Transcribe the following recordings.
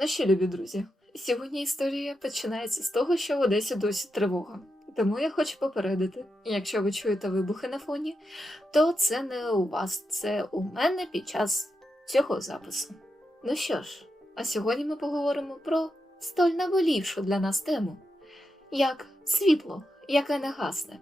Ну що, любі друзі, сьогодні історія починається з того, що в Одесі досі тривога. Тому я хочу попередити: якщо ви чуєте вибухи на фоні, то це не у вас, це у мене під час цього запису. Ну що ж, а сьогодні ми поговоримо про столь наболівшу для нас тему, як світло, яке не гасне.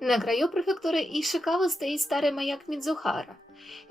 На краю префектури Ішикави стоїть старий маяк Мідзухара.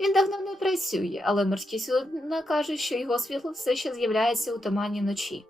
Він давно не працює, але морські судна кажуть, що його світло все ще з'являється у тумані ночі.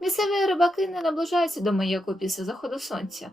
Місцеві рибаки не наближаються до маяку після заходу сонця,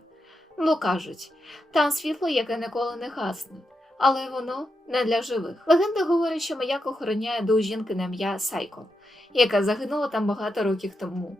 бо кажуть, там світло, яке ніколи не гасне, але воно не для живих. Легенда говорить, що маяк охороняє до жінки на ім'я Сайко, яка загинула там багато років тому.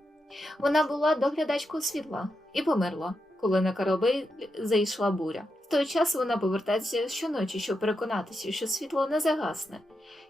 Вона була доглядачкою світла і померла, коли на корабель зайшла буря. Той час вона повертається щоночі, щоб переконатися, що світло не загасне,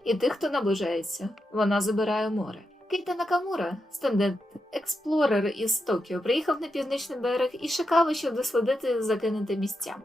і тих, хто наближається, вона забирає море. Кейта Накамура, студент експлорер із Токіо, приїхав на північний берег і шукав, щоб дослідити закинуте місця.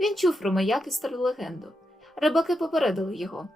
Він чув про маяк і стару легенду. Рибаки попередили його: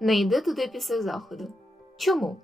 не йди туди після заходу. Чому?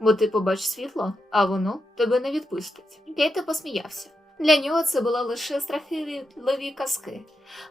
Бо ти побач світло, а воно тебе не відпустить. Кейта посміявся. Для нього це були лише страхливі казки.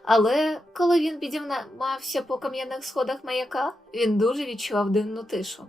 Але коли він підіймався по кам'яних сходах маяка, він дуже відчував дивну тишу.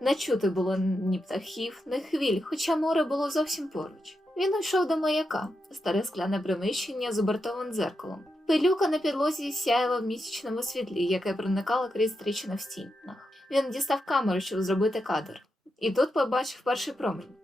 Не чути було ні птахів, ні хвиль, хоча море було зовсім поруч. Він йшов до маяка, старе скляне приміщення з обертовим дзеркалом. Пилюка на підлозі сяяла в місячному світлі, яке проникало крізь тріщини в стінах. Він дістав камеру, щоб зробити кадр, і тут побачив перший промінь,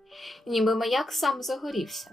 ніби маяк сам загорівся.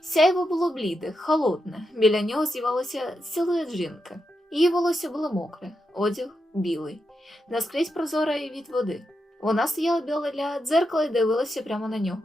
Сяйво було бліде, холодне, біля нього з'явилося силует жінки. Її волосся було мокре, одяг білий, наскрізь прозорий від води. Вона стояла біля дзеркала і дивилася прямо на нього.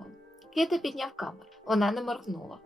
Кейта підняв камеру. Вона не моргнула.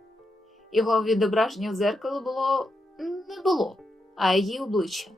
Його відображення в дзеркало було не було, а її обличчя.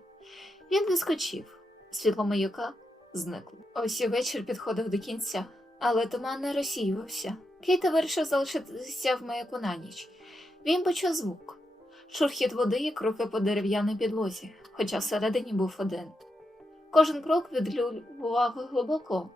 Він відскочив. Світло маяка зникло. Ось і вечір підходив до кінця, але туман не розсіювався. Кейта вирішив залишитися в маяку на ніч. Він почув звук. Шурхіт води і кроки по дерев'яній підлозі, хоча всередині був один. Кожен крок відлюбував глибоко,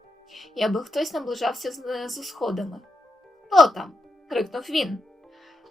і аби хтось наближався знизу сходами. Хто там? крикнув він.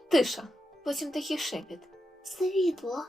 Тиша, потім тихий шепіт. Світло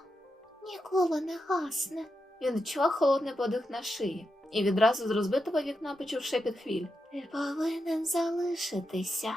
ніколи не гасне. Він відчував холодний подих на шиї і відразу з розбитого вікна почув шепіт хвіль. Ти повинен залишитися,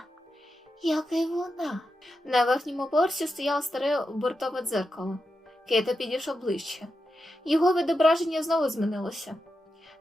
як і вона. На верхньому поверсі стояло старе бортове дзеркало. Кейта підійшов ближче. Його відображення знову змінилося.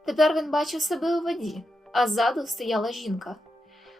Тепер він бачив себе у воді, а ззаду стояла жінка.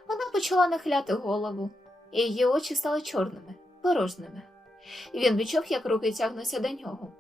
Вона почала нахиляти голову, і її очі стали чорними, порожними. Він відчув, як руки тягнуться до нього.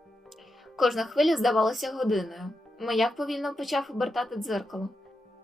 Кожна хвиля здавалася годиною. Маяк повільно почав обертати дзеркало.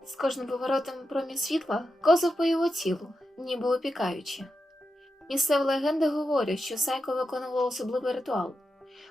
З кожним поворотом промінь світла козав по його тілу, ніби опікаючи. Місцеві легенди говорять, що Сайко виконувала особливий ритуал.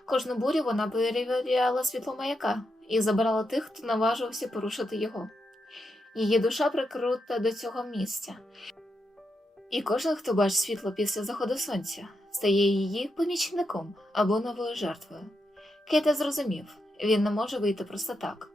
Кожну бурю вона перевіряла світло маяка і забирала тих, хто наважувався порушити його. Її душа прикрута до цього місця, і кожен, хто бачить світло після заходу сонця, стає її помічником або новою жертвою. Кейта зрозумів, він не може вийти просто так.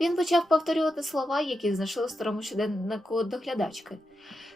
Він почав повторювати слова, які знайшли у старому щоденнику доглядачки.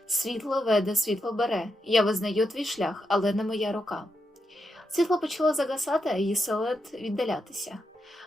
Світло веде, світло бере. Я визнаю твій шлях, але не моя рука. Світло почало загасати, а її силует віддалятися.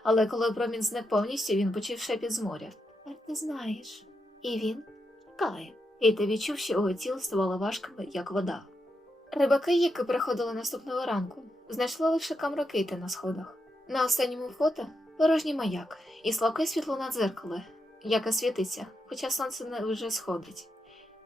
Але коли промінь зник повністю, він почув шепіт з моря. Ти знаєш? І він чекає. І ти відчув, що його тіло ставало важким, як вода. Рибаки, які приходили наступного ранку, знайшли лише камеру Кейта на сходах. На останньому фото порожній маяк і слабке світло на дзеркале, яке світиться, хоча сонце не вже сходить.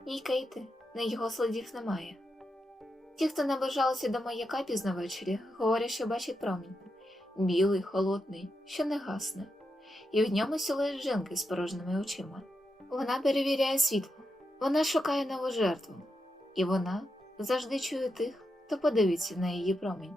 Ні Кейти, ні його слідів немає. Ті, хто наближалися до маяка пізно ввечері, говорять, що бачать промінь. Білий, холодний, що не гасне, і в ньому сілує жінки з порожніми очима. Вона перевіряє світло, вона шукає нову жертву, і вона завжди чує тих, хто подивиться на її промінь.